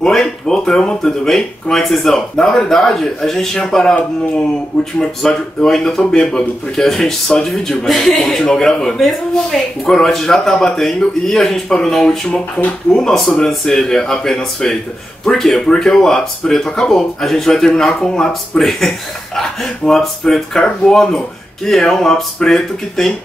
Oi, voltamos, tudo bem? Como é que vocês estão? Na verdade, a gente tinha parado no último episódio, eu ainda tô bêbado, porque a gente só dividiu, mas a gente continuou gravando. Mesmo momento. O corote já tá batendo e a gente parou na última com uma sobrancelha apenas feita. Por quê? Porque o lápis preto acabou. A gente vai terminar com um lápis preto. um lápis preto carbono, que é um lápis preto que tem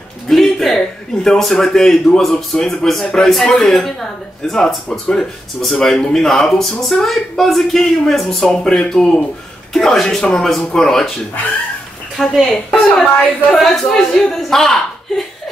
glitter. Glitter. Então você vai ter aí duas opções depois festa escolher. iluminada. Exato, você pode escolher. Se você vai iluminado ou se você vai basiquinho mesmo, só um preto. Que tal a gente tomar mais um corote? Cadê? Deixa mais fugiu da gente. Ah!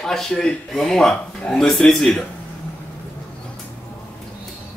Achei. Vamos lá. Um, dois, três, vira.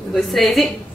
Um, dois, três e.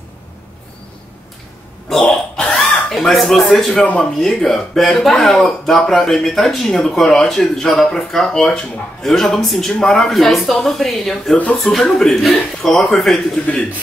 Mas se você tiver uma amiga, bebe Do com barril. ela. Dá pra ir metadinha do corote, já dá pra ficar ótimo. Eu já tô me sentindo Já maravilhoso. estou no brilho. Eu tô super no brilho. Coloca o efeito de brilho.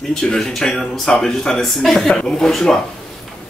Mentira, a gente ainda não sabe editar nesse nível. Vamos continuar.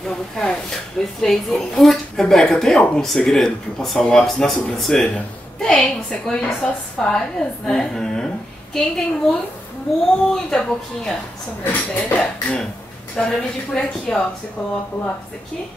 Vamos, cara. Dois, três e. Ui, Rebeca, tem algum segredo pra passar o lápis na sobrancelha? Tem, você corrige suas falhas, né? Uhum. Quem tem muito, muita boquinha sobrancelha, Hum, dá pra medir por aqui, ó. Você coloca o lápis aqui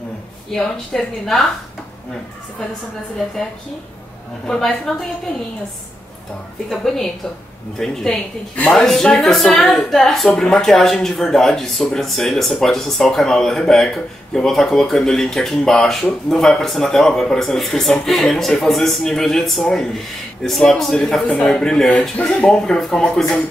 hum, e onde terminar, hum. você faz a sobrancelha até aqui. Uhum. Por mais que não tenha pelinhos, Tá, fica bonito. Entendi. Tem, tem que Mais dicas sobre, sobre maquiagem de verdade, sobrancelha, você pode acessar o canal da Rebeca, eu vou estar colocando o link aqui embaixo. Não vai aparecer na tela, vai aparecer na descrição, porque eu também não sei fazer esse nível de edição ainda. Esse lápis ele tá ficando meio brilhante, mas é bom porque vai ficar uma coisa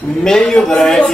meio drag,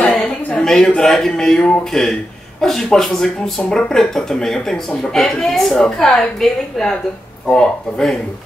Sério? meio drag, meio ok. A gente pode fazer com sombra preta também, eu tenho sombra É preta em pincel. mesmo, cara, bem lembrado. Ó, tá vendo?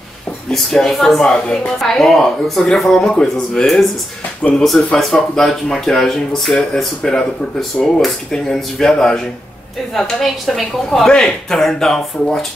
Isso que é uma- formada. uma- Ó, eu só queria falar uma coisa. Às vezes, quando você faz faculdade de maquiagem, você é superada por pessoas que têm anos de viadagem. Exatamente, também concordo. Bem, turn down for what?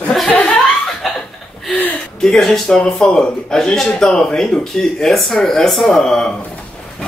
O que, que a gente tava falando? A gente tava vendo que essa, essa.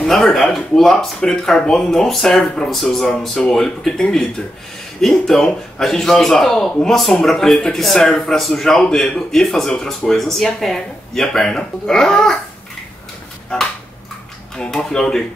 Na verdade, o lápis preto carbono não serve pra você usar no seu olho porque tem glitter. Então, a gente vai usar uma sombra preta que serve pra sujar o dedo e fazer outras coisas. E a perna? E a perna. Ah! Ah. Vamos confiar o dedo.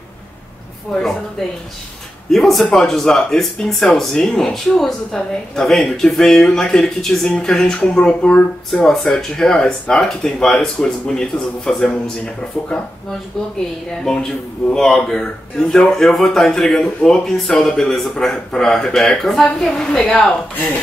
Força Pronto. no dente. E você pode usar esse pincelzinho, Gente, uso, tá vendo? tá vendo? Que veio naquele kitzinho que a gente comprou por, sei lá, 7 reais, tá? Que tem várias cores bonitas. Eu vou fazer a mãozinha pra focar. Mão de blogueira. Mão de vlogger. Então eu vou estar entregando o pincel da beleza pra, pra Rebeca. Sabe o que é muito legal? Hum.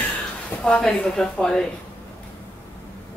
Coloca a língua pra fora aí.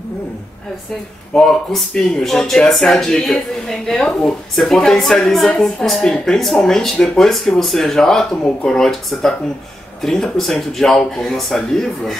Hum. Aí você Ó, cuspinho, gente, essa é a dica. Entendeu? O- Você Fica potencializa com cuspinho. Principalmente depois que você já tomou o corote, que você tá com 30% de álcool na saliva,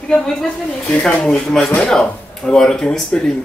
Fica muito mais feliz. fica muito mais legal. Agora eu tenho um espelhinho.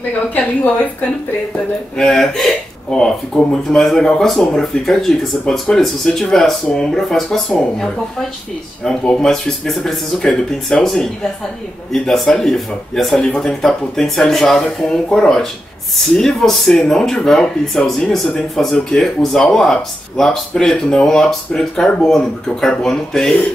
Legal que a língua vai ficando preta, né? É. Ó, ficou muito mais legal com a sombra. Fica a dica. Você pode escolher. Se você tiver a sombra, faz com a É um sombra. pouco mais difícil. É um pouco mais difícil porque você precisa o quê? Do E pincelzinho. da saliva. e da saliva. E a saliva tem que estar potencializada com o corote. Se você não tiver o pincelzinho, você tem que fazer o quê? Usar o lápis. Lápis preto, não o lápis preto carbono, porque o carbono tem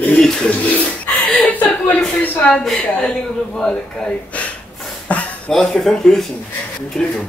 glitter. Tá com o olho fechado, A cara. língua não bora, cai. Ela fica um piercing. Incrível.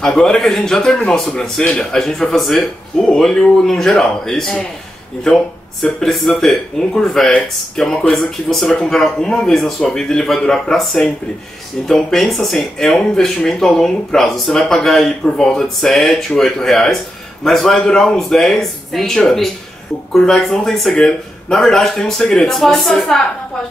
Agora que a gente já terminou a sobrancelha, a gente vai fazer o olho no geral, é isso? É. Então, você precisa ter um Curvex, que é uma coisa que você vai comprar uma vez na sua vida e ele vai durar pra sempre. Então, pensa assim, é um investimento a longo prazo. Você vai pagar aí por volta de 7, 8 reais, mas vai durar uns 10, 20 Sempre. anos. O Curvex não tem segredo. Na verdade, tem um segredo. Não Se pode, você... passar, não pode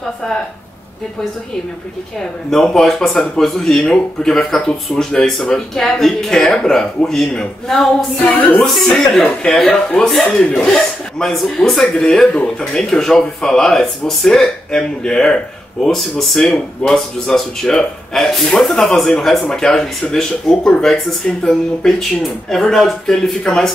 passar depois do rímel, porque quebra. Não pode passar depois do rímel, porque vai ficar tudo sujo, daí você vai... E quebra o E rímel. quebra o rímel. Não, o cílio. O cílio, quebra os cílios. Mas o, o segredo também que eu já ouvi falar é se você é mulher ou se você gosta de usar sutiã, é, enquanto você tá fazendo o resto da maquiagem, você deixa o Curvex esquentando no peitinho. É verdade, porque ele fica mais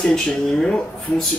quentinho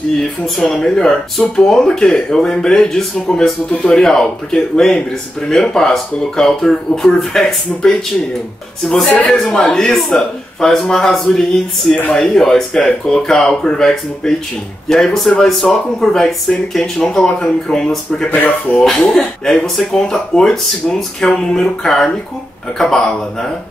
e funciona melhor. Supondo que eu lembrei disso no começo do tutorial, porque lembre-se, primeiro passo, colocar o, o Curvex no peitinho. Se você Sério? fez uma lista, faz uma rasurinha em cima aí, ó, escreve, colocar o Curvex no peitinho. E aí você vai só com o Curvex sendo quente, não coloca no micro-ondas porque pega fogo. e aí você conta 8 segundos, que é o número kármico, a cabala, né?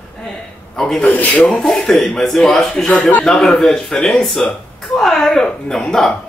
É. Alguém tá Eu não contei, mas eu acho que já deu. Dá pra ver a diferença? Claro. Não dá.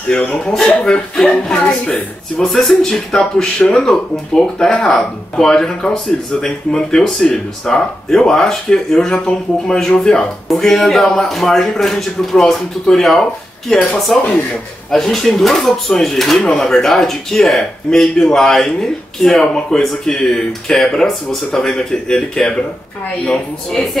Eu não consigo ver porque eu não tenho espelho. Se você sentir que tá puxando um pouco, tá errado. Pode arrancar os cílios, você tem que manter os cílios, tá? Eu acho que eu já tô um pouco mais jovial. Eu queria dar uma margem pra gente ir pro próximo tutorial, que é passar o rímel. A gente tem duas opções de rímel, na verdade, que é Maybelline, que é uma coisa que quebra, se você tá vendo aqui, ele quebra, Aí. não funciona. Esse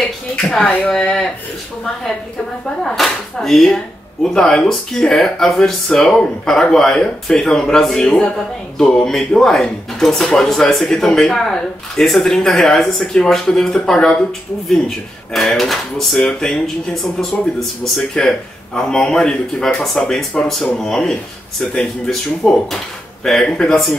aqui, Caio, é tipo uma réplica mais barata, sabe? E né? O Dylos, que é a versão paraguaia, feita no Brasil, Exatamente. do Maybelline. Então você pode usar esse aqui também. Caro. Esse é 30 reais, esse aqui eu acho que eu devo ter pagado tipo 20. É o que você tem de intenção pra sua vida. Se você quer arrumar um marido que vai passar bens para o seu nome, você tem que investir um pouco. Pega um pedacinho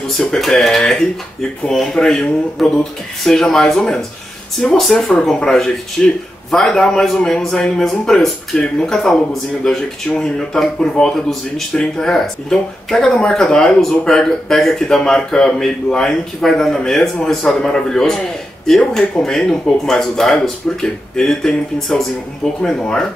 do seu PPR e compra aí um produto que seja mais ou menos. Se você for comprar Jequiti, vai dar mais ou menos aí no mesmo preço, porque no catálogozinho da Jequiti um rímel tá por volta dos 20, 30 reais. Então, pega da marca Dylos ou pega, pega aqui da marca Maybelline, que vai dar na mesma, o resultado é maravilhoso. É. Eu recomendo um pouco mais o Dylos, porque ele tem um pincelzinho um pouco menor.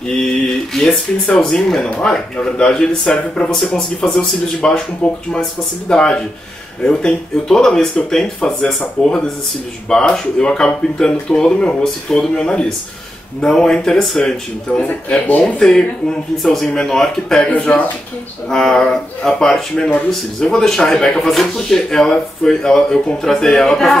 E, e esse pincelzinho menor, na verdade, ele serve para você conseguir fazer os cílios de baixo com um pouco de mais facilidade. Eu, tenho, eu toda vez que eu tento fazer essa porra desses cílios de baixo, eu acabo pintando todo o meu rosto e todo o meu nariz. Não é interessante. Então a é bom ter né? um pincelzinho menor que pega já Existe queixa. a, a parte menor dos cílios. Eu vou deixar a Rebeca fazer porque ela foi, ela, eu contratei ela para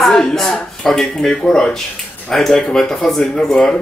fazer isso. Paguei com meio corote. A Rebeca vai estar fazendo agora.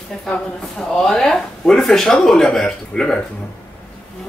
Fica calma nessa hora. Olho fechado ou olho aberto? Olho aberto, né?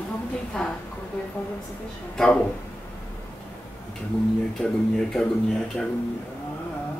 Vamos tentar. Qualquer coisa você fechar. Tá bom. Que agonia, que agonia, que agonia, que agonia. Ah.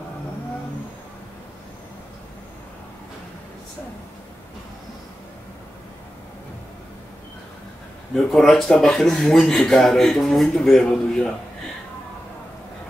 Meu corote tá batendo muito, cara. Eu tô muito bêbado já.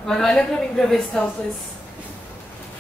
Mas olha pra mim pra ver se tá os dois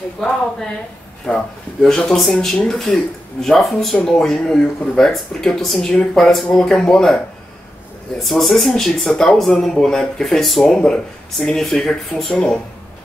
igual, né? Tá. Eu já tô sentindo que já funcionou o rímel e o Curvex porque eu tô sentindo que parece que eu coloquei um boné. É, Se você sentir que você tá usando um boné porque fez sombra, significa que funcionou.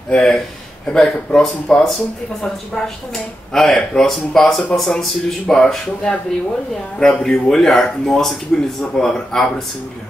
É, Rebeca, próximo passo. Tem que passar no de baixo também. Ah, é. Próximo passo é passar nos cílios de baixo Pra abrir o olhar. pra abrir o olhar. Nossa, que bonita essa palavra. Abra seu olhar.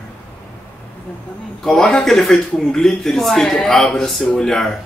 Exatamente. Coloca aquele efeito com glitter escrito. Abra seu olhar.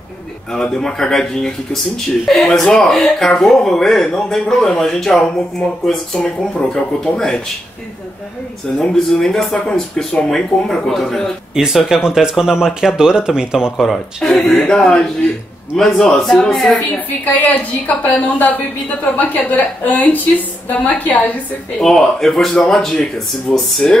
Ela deu uma cagadinha aqui que eu senti. Mas ó, cagou o rolê, não tem problema. A gente arruma com uma coisa que sua mãe comprou, que é o cotonete. Exatamente. Você não precisa nem gastar com isso, porque sua mãe compra cotonete. Isso é o que acontece quando a maquiadora também toma corote. É verdade. Mas ó, se Dá você. merda. Enfim, fica aí a dica pra não dar bebida pra maquiadora antes da maquiagem ser feita. Ó, eu vou te dar uma dica. Se você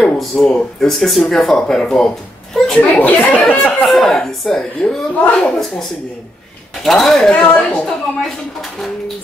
usou. Eu esqueci o que eu ia falar, pera, volta. Continua. Como é é? Segue, segue. Eu não tô mais conseguindo. Ah, é, É então hora tá de tomar mais um pouquinho.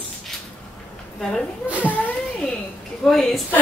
Dá pra mim também. Que egoísta.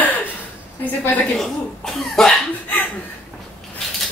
Aí você faz aquele.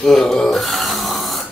uh,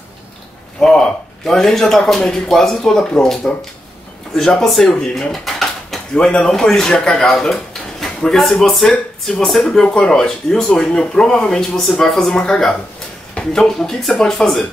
Ó, então a gente já tá com a make quase toda pronta. Eu já passei o rímel. Eu ainda não corrigi a cagada. Porque se você, se você bebeu o corote e usou o rímel, provavelmente você vai fazer uma cagada. Então, o que, que você pode fazer?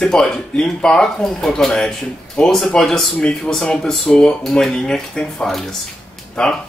Você pode limpar com o cotonete, ou você pode assumir que você é uma pessoa humaninha que tem falhas, tá?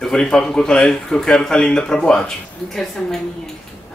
Eu vou limpar com o cotonete porque eu quero estar linda pra boate. Não quero ser maninha.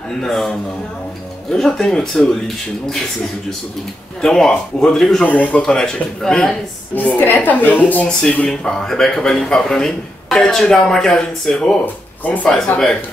Não, não, não, não. Eu já tenho celulite, não preciso disso tudo. Então, ó, o Rodrigo jogou um cotonete aqui pra mim. Vários. O- Discretamente. Eu não consigo limpar. A Rebeca vai limpar pra mim. Quer tirar a maquiagem que você errou? Como faz, Rebeca?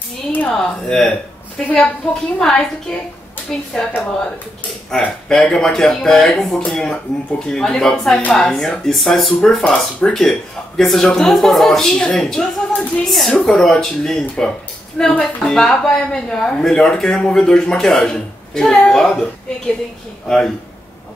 Assim, ó. É. Tem que olhar um pouquinho mais do que pincel aquela hora, porque. É, pega a maquiagem, Um pouquinho pega um pouquinho, um pouquinho Olha de babinha e sai super fácil. Por quê? Porque você já tomou Duas corote, gente. Duas. Se o corote limpa, Não, mas a baba é melhor. melhor do que removedor de maquiagem. Tem do lado? Tem aqui, tem aqui. Aí.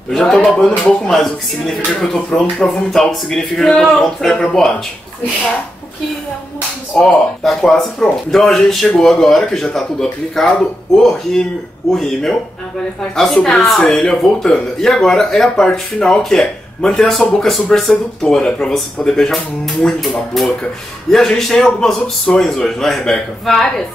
Eu já tô babando um pouco mais, o que significa que eu tô pronto pra vomitar, o que significa que eu tô pronto pra ir pra boate. Você tá que é um Ó, tá quase pronto. Então a gente chegou agora, que já tá tudo aplicado, o, rim, o rímel, Agora é a parte a final. sobrancelha voltando. E agora é a parte final que é manter a sua boca super sedutora, pra você poder beijar muito na boca. E a gente tem algumas opções hoje, não é, Rebeca? Várias.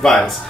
Várias.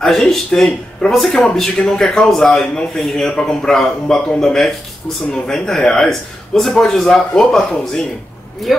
A gente tem, pra você que é uma bicha que não quer causar e não tem dinheiro pra comprar um batom da MAC que custa 90 reais, você pode usar o batomzinho Viu?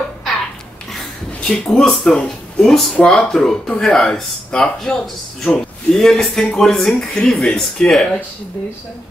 Que custam Os quatro reais, tá? Juntos. Junto. E eles têm cores incríveis, que é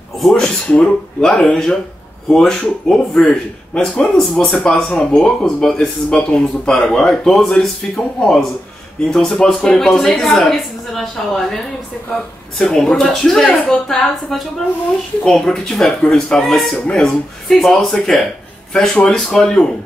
roxo escuro, laranja, roxo ou verde. Mas quando você passa na boca, os ba- esses batons do Paraguai, todos eles ficam rosa. Então você pode É escolher qual muito você quiser. se você não achar o laranja, você compra. Você compra o que Se tiver tiver. esgotado, você pode comprar o roxo. Compra o que tiver, porque o resultado vai ser o mesmo. Sim, Qual você quer? Fecha o olho e escolhe um.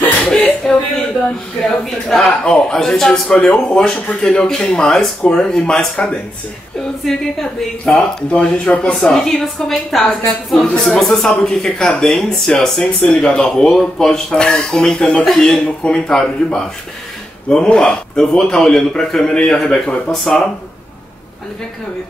Eu vi Eu vi, Ah, tá? ó, a Eu gente tava- escolheu o roxo porque ele é o que tem mais cor e mais cadência. Eu não sei o que é cadência. Tá? Então a gente vai passar. Expliquem nos comentários. as pessoas Se você sabe o que é cadência sem ser ligado a rola, pode estar comentando aqui no comentário de baixo. Vamos lá. Eu vou estar olhando pra câmera e a Rebeca vai passar. Olha pra câmera.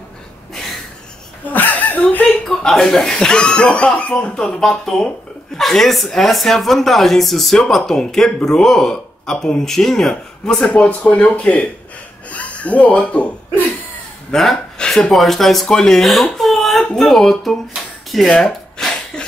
Não tem como. A Rebeca quebrou a ponta do batom. Esse- essa é a vantagem. Se o seu batom quebrou a pontinha, você pode escolher o quê? O outro. Né? Você pode estar escolhendo o outro, que é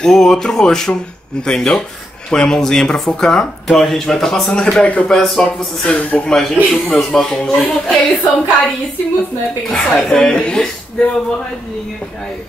o outro roxo. Entendeu? Põe a mãozinha pra focar. Então a gente vai estar passando. Rebeca, eu peço só que você seja um pouco mais gentil com meus batons Porque eles são caríssimos, né? Tem só É. também. Deu uma borradinha, Caio.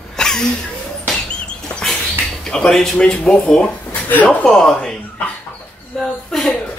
Aparentemente borrou. Não borrem. Não.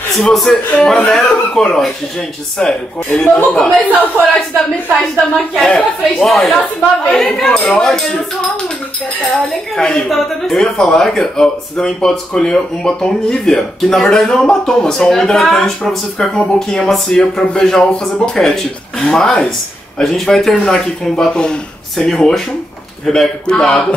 Se você. Maneira do corote, gente, sério. Ele não Vamos dá. começar o corote da metade da maquiagem É, pra frente olha, da próxima Olha vez. a câmera, corote. eu não sou a única, tá? Olha a câmera, Caiu. eu ia falar que ó, você também pode escolher um batom Nivea, que na verdade não é um batom, é só um tá. hidratante pra você ficar com uma boquinha macia pra beijar ou fazer boquete. Mas a gente vai terminar aqui com um batom semi-roxo. Rebeca, cuidado.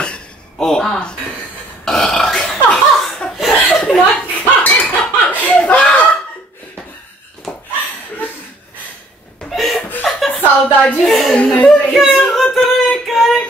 Ó, Ah. Saudade zoom, né, gente? Botou na minha cara.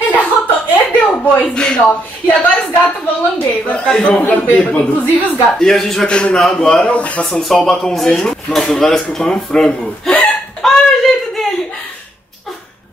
Ele arrotou e derrubou esse menor. E agora os gatos vão lamber. Vai ficar todo vão mundo ficar bêbado, bêbado. inclusive os gatos. e a gente vai terminar agora passando só o batomzinho. Nossa, parece que eu comi um frango. Olha o jeito dele.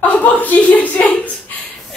Um pouquinho, gente.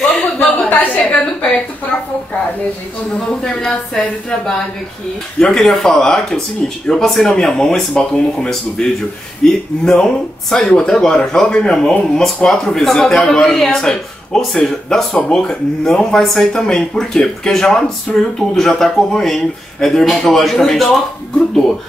Vamos, vamos tá é. chegando perto pra focar, né, gente? Vamos, vamos terminar sério o trabalho aqui. E eu queria falar que é o seguinte, eu passei na minha mão esse batom no começo do vídeo e não saiu até agora. Eu já lavei minha mão umas quatro vezes e até agora não saiu. Ou seja, da sua boca não vai sair também. Por quê? Porque já destruiu tudo, já tá corroendo, é dermatologicamente... Grudou. Grudou.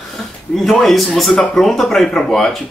Então é isso, você tá pronta pra ir pra boate.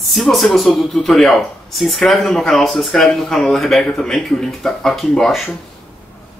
Se você gostou do tutorial, se inscreve no meu canal, se inscreve no canal da Rebeca também, que o link tá aqui embaixo.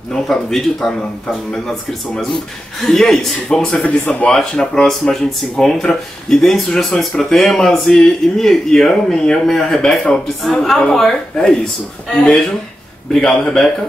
Não tá no vídeo, tá na, tá na descrição mesmo. E é isso, vamos ser felizes na boate. Na próxima a gente se encontra. E deem sugestões pra temas e, e me e amem, amem a Rebeca, ela precisa. Am- ela- amor. é isso. É. Um beijo. Obrigado, Rebeca.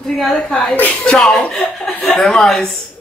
Obrigada, Caio. Tchau! Até mais!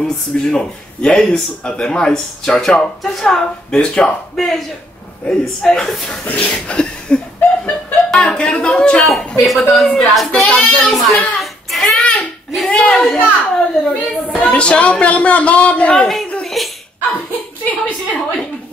vamos subir de novo. E é isso. Até mais. Tchau, tchau. Tchau, tchau. Beijo, tchau. Beijo. É isso. É isso. ah, eu quero dar um tchau. Bêbado aos braços, tá desanimado. Me solta! Me solta! Chama pelo meu nome! Amendoim! Amendoim Jerônimo.